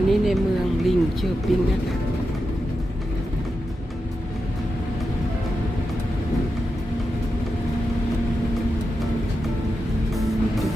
ันนี้ในเมืองลิงเชอร์ปิงนะคะ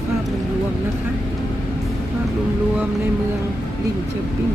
ภาพรวมๆนะคะ ภาพรวมๆในเมืองลิงเชอร์ปิง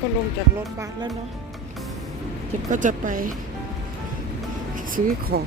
ก็ลงจากรถบัสแล้วเนาะจ็บก็จะไปซื้อของ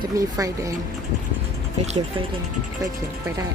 จะมีไฟแดง ไฟเขียวไฟแดง ไฟเขียวไปได้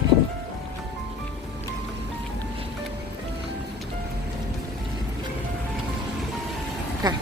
ค่ะ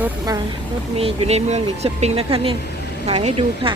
รถมา รถมีอยู่ในเมืองหลิงสปริงนะคะเนี่ย ถ่ายให้ดูค่ะ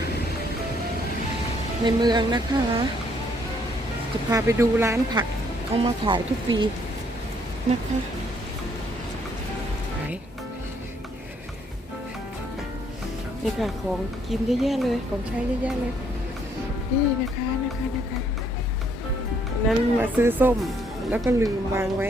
ในเมืองนะคะ จะพาไปดูร้านผักเอามาขายทุกปีนะคะไปนี่ค่ะของกินเยอะแยะเลย ของใช้เยอะแยะเลย นี่นะคะนะคะนะคะวันนั้นมาซื้อส้มแล้วก็ลืมวางไว้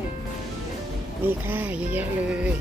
นี่ค่ะเยอะแยะเลย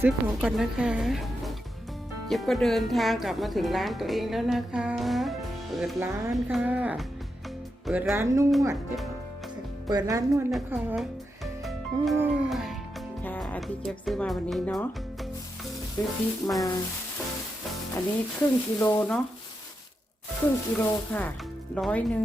ซื้อของก่อนนะคะเย็บก็เดินทางกลับมาถึงร้านตัวเองแล้วนะคะ เปิดร้านค่ะ เปิดร้านนวดเย็บเปิดร้านนวดนะคะโอ้ยค่ะอันที่เจ็บซื้อมาวันนี้เนาะซื้อพริกมา อันนี้ครึ่งกิโลเนาะครึ่งกิโลค่ะร้อยหนึ่ง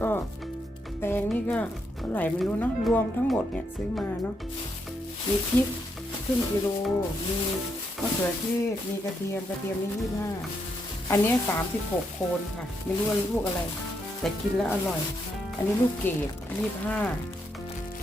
ก็แตงนี่ก็เท่าไหร่ไม่รู้เนาะรวมทั้งหมดเนี่ยซื้อมาเนาะ มีพริกครึ่งกิโล มีมะเขือเทศ มีกระเทียม กระเทียมนี่ยี่ห้า อันนี้สามสิบหกโคนค่ะ ไม่รู้ว่าลูกอะไร แต่กินแล้วอร่อย อันนี้ลูกเกดยี่ห้า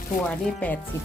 ถั่วนี่แปดสิบ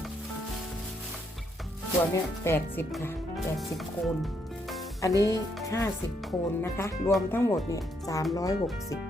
ถั่วเนี่ยแปดสิบค่ะแปดสิบโคน อันนี้ห้าสิบโคนนะคะ รวมทั้งหมดเนี่ยสามร้อยหกสิบ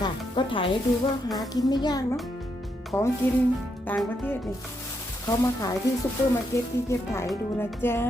ค่ะ ก็ถ่ายให้ดูว่าหากินไม่ยากเนาะ ของกินต่างประเทศนี่ เขามาขายที่ซูเปอร์มาร์เก็ตที่เทียบถ่ายดูนะจ๊ะ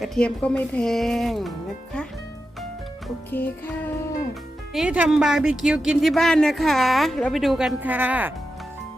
กระเทียมก็ไม่แพงนะคะ โอเคค่ะ นี่ทำบาร์บีคิวกินที่บ้านนะคะ เราไปดูกันค่ะ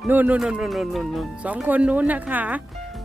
นู่นนู่นนู่นนู่นนู่นนู่นสองคนนู้นนะคะ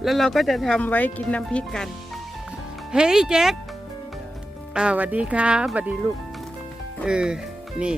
แล้วเราก็จะทำไว้กินน้ำพริกกัน เฮ้ยแจ็คอ่าสวัสดีครับสวัสดีลูก เออ นี่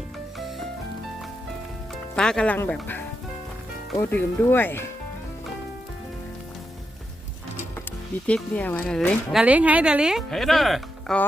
ป้ากำลังแบบ โอ้ดื่มด้วย มีเทคเนี่ยมาดาเล้งดาเล้งให้ดาเล้ง Hej där! อ๋อ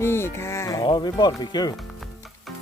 นี่ค่ะ Ja, vi barbecue.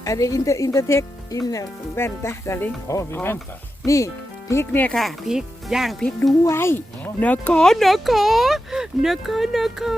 อันนี้อินเตอร์อินเตอร์เทคอินแว่นตาดาเล้ง Ja, vi Ja. väntar. นี่พริกเนี่ยค่ะพริกย่างพริกด้วย Ja. นะคะนะคะนะคะนะคะ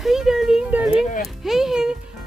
ให้ดาลิงดาลิง Hej, ให้ให้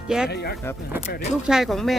แจ็ค Hej, Jack. Den är färdig. ลูกชายของแม่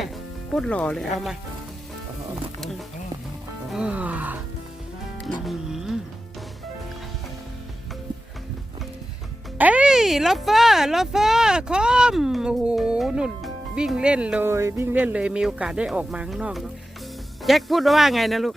โคตรหล่อเลยเอามาอ้ ลอฟเฟอร์ลอฟเฟอร์คอมโอ้โหนุ่นวิ่งเล่นเลย วิ่งเล่นเลยมีโอกาสได้ออกมาข้างนอกเนอะแจ็คพูดว่าไงนะลูก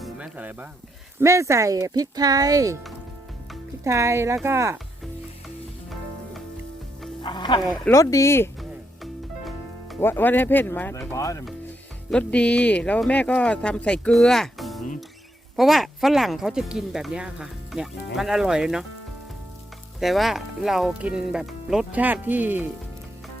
หมูแม่ใส่อะไรบ้าง แม่ใส่พริกไทย พริกไทยแล้วก็เอ่อรสดีวัดวัดให้เพ่นมา Den är varm. รสดีแล้วแม่ก็ทำใส่เกลือ Mhm. เพราะว่าฝรั่งเขาจะกินแบบเนี้ยค่ะ เนี่ย มันอร่อยเนาะ แต่ว่าเรากินแบบรสชาติที่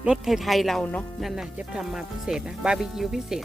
รสไทยๆเราเนาะนั่นนะเจะทำมาพิเศษนะบาร์บีคิวพิเศษ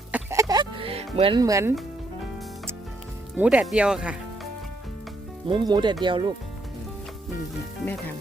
เหมือนเหมือน หมูแดดเดียวอะค่ะ หมูหมูแดดเดียวลูกอืมเนี่ยแม่ทำ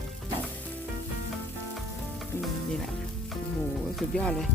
อืมนี่แหละโอ้โหสุดยอดเลย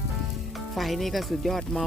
ไฟนี่ก็สุดยอดมา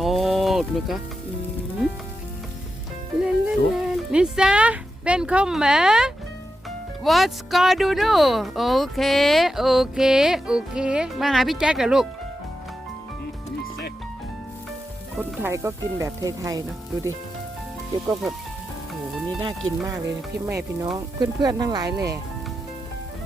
กเลยก็อืมเล่นเล่นเล่นนิสาเป็นคอมมา What's going to do โอเค โอเค โอเค มาหาพี่แจ๊คกับลูก คนไทยก็กินแบบไทยๆเนาะดูดิเดี๋ยวก็แบบโอ้โหนี่น่ากินมากเลยนะพี่แม่พี่น้อง เพื่อนๆทั้งหลายแหละ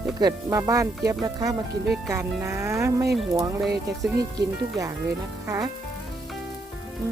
ถ้าเกิดมาบ้านเจี๊ยบนะคะมากินด้วยกันนะ ไม่หวงเลยจะซื้อให้กินทุกอย่างเลยนะคะ อื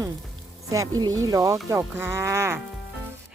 มแซบอิลีหรอกเจ้าค่ะ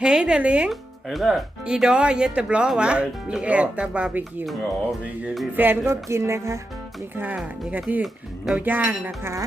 Hej darling Hej där! idag jättebra va Ja, vi jättebra. äter barbecue Ja, vi är redan แฟนก็กินนะคะ นี่ค่ะ นี่ค่ะที่เราย่างนะคะ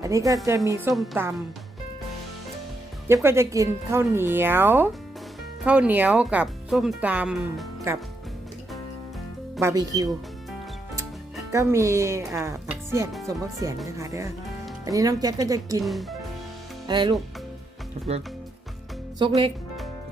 อันนี้ก็จะมีส้มตำเจ๊บก็จะกินข้าวเหนียวข้าวเหนียวกับส้มตำกับบาร์บีคิวก็มีอ่าผักเสียนสมผักเสียนนะคะเด้ออันนี้น้องแจ๊คก็จะกินอะไรลูกซกเล็ก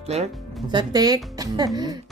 Stek. สเต็ก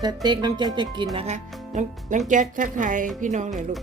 สเต็กน้องแจ๊คจะกินนะคะ น้องน้องแจ๊คทักทายพี่น้องหน่อยลูก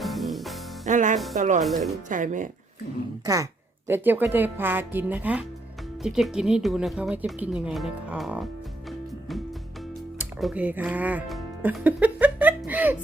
อืมน่ารักตลอดเลยลูกชายแม่ค่ะ แต่เจี๊ยบก็จะพากินนะคะ เจี๊ยบจะกินให้ดูนะคะ ว่าเจี๊ยบกินยังไงนะคะโอเคค่ะ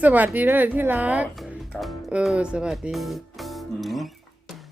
สวัสดีนะที่รัก Ja, säg tack. เออ สวัสดี Mm.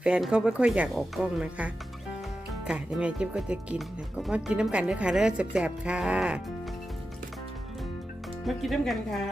แฟนเขาไม่ค่อยอยากออกกล้องนะคะ ค่ะ ยังไงเจี๊ยบก็จะกินนะก็มากินน้ำกันด้วยค่ะเด้อแสบๆค่ะมากินน้ำกันค่ะ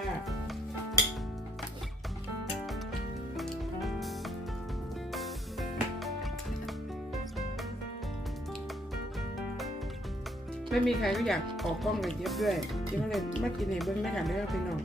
ไม่มีใครก็อยากออกกล้องกับเจี๊ยบด้วยเจี๊ยบเลยมากินในเบิ้งไม่ค่ะเด้อพี่น้อง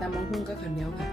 ตำมังคุงก็ขันเหนียวค่ะ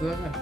เกลือค่ะ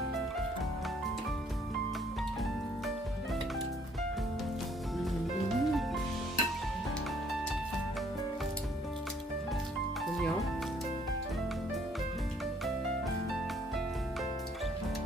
อืมข้าวเหนียว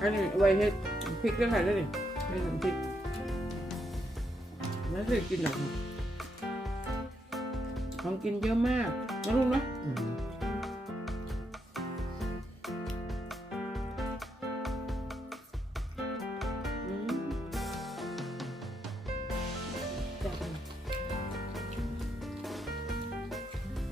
อันนี้ไว้เฮ็ดพริกด้วยค่ะด้วยนี่ไม่ทำพริกแล้วเคยกินหรอกของกินเยอะมากนะลูกนะ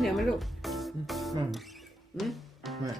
เอาข้าวเหนียวไหมลูก Mm. อืม Nej.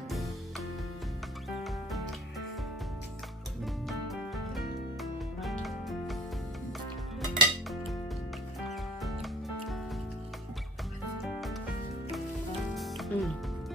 อืม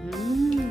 อืม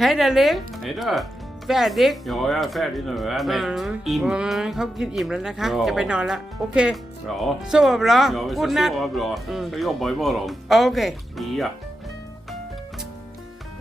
Hej darling Hej då! färdig Ja, jag är färdig nu. Jag är อื med. ม In. อืมเขากินอิ่มแล้วนะคะ Ja. จะไปนอนแล้วโอเค Ja, โซ่บเหรอ ja vi กุ ska ดนัด sova bra. Mm. Ska jobba imorgon. โอเค Ja.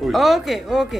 Oj. โอเค โอเค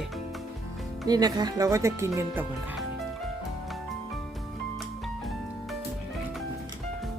นี่นะคะ เราก็จะกินกันต่อค่ะ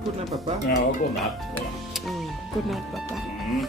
Godnatt pappa. Ja, godnatt. อืมกุดนัดป๊าป๊า Mm.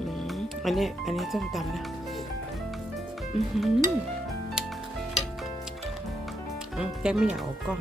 อืมอันนี้ อันนี้ส้มตำนะ อือหืออืมแจ็คไม่อยากออกกล้อง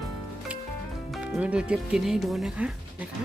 มาดูเจ็บกินให้ดูนะคะ นะคะ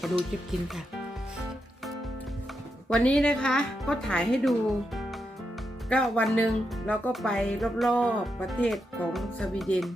มาดูจ็บกินค่ะ วันนี้นะคะก็ถ่ายให้ดู ก็วันหนึ่งเราก็ไปรอบๆประเทศของสวีเดน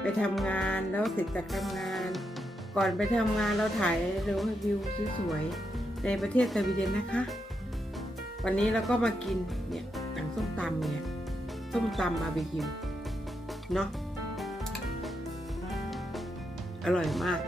ไปทำงานแล้วเสร็จจากทำงาน ก่อนไปทำงานเราถ่ายเร็วให้วิวสวยๆในประเทศสวีเดนนะคะ วันนี้เราก็มากินเนี่ยหนังส้มตำเนี่ยส้มตำบาร์บีคิวเนาะอร่อยมาก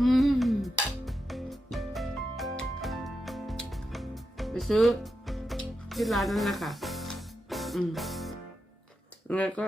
อืมไปซื้อที่ร้านนั้นนะคะ อืมแล้วก็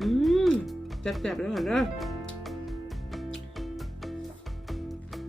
อืมแซ่บๆแล้วเหรอเด้อ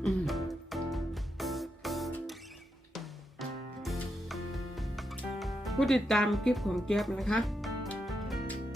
อืมผู้ติดตามคลิปของเจี๊ยบนะคะ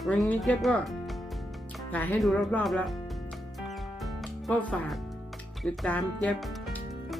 วันนี้เจี๊ยบก็ถ่ายให้ดูรอบๆแล้ว ก็ฝากติดตามเจี๊ยบ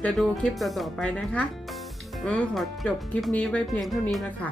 จะดูคลิปต่อๆไปนะคะเออขอจบคลิปนี้ไว้เพียงเท่านี้นะคะ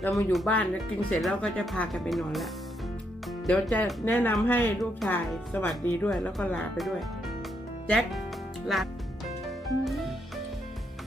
เรามาอยู่บ้านแล้วกินเสร็จแล้วก็จะพากันไปนอนแล้ว เดี๋ยวจะแนะนำให้ลูกชายสวัสดีด้วยแล้วก็ลาไปด้วย แจ็คลา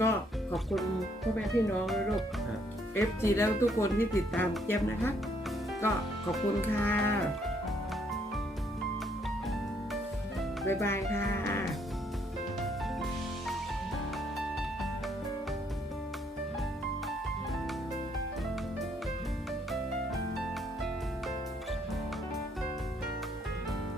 ก็ขอบคุณพ่อแม่พี่น้องด้วยลูกครับ FG แล้วทุกคนที่ติดตามเจี๊ยบนะคะ ก็ขอบคุณค่ะ บ๊ายบายค่ะ